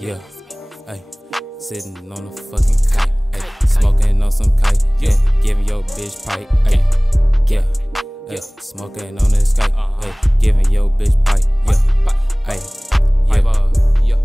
Yeah, hey, sitting on a fucking kite, hey, smoking on some kite, yeah, giving your bitch pipe, hey, yeah, yeah, smoking on this kite, hey, giving your bitch pipe, yeah, hey, yeah,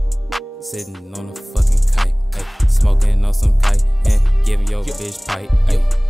sitting on a fucking kite, hey, smoking on some kite, and giving your bitch pipe, hey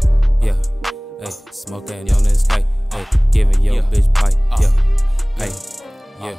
ay, smoking on this kite, ay, giving your bitch pipe, yeah, ay, yeah.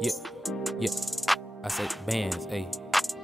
Yeah, yeah. I say bands, ayy.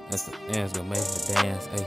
That's the bands gonna make the dance, ayy.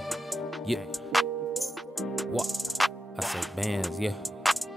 Yeah. What? I say bands, yeah.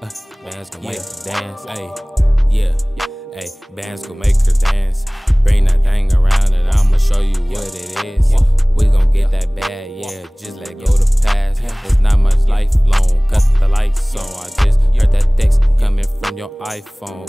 Uh, bands gonna make the dance, ayy. Yeah, yeah. Ayy, bands gonna make the dance. Bring that thing around and I'ma show you what it is. We gon' get that bad, yeah. Just let go the past. There's not much life long. Cut the lights on. I just heard that text coming from your iPhone.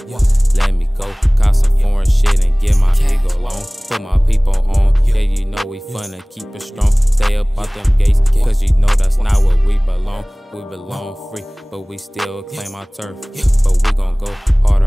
Let me go, cop some foreign shit and get my ego on. Put my people on. Yeah, you know we finna keep it strong. Stay up out them gates, cause you know that's not where we belong. We belong free, but we still claim our turf. But we gon' go harder,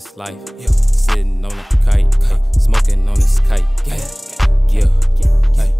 this life. Yeah. Sitting on a kite, kite. smoking on this kite. Yeah, yeah, yeah.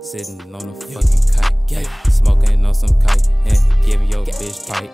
Sitting on a fucking kite, yeah. smoking on some kite, and giving your bitch pipe.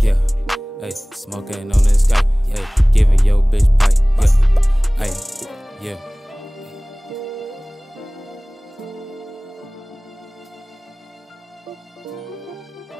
Yeah, hey smoking on this kite, ay. giving your bitch pipe. Yeah, hey, yeah.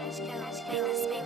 Let's go, let's go.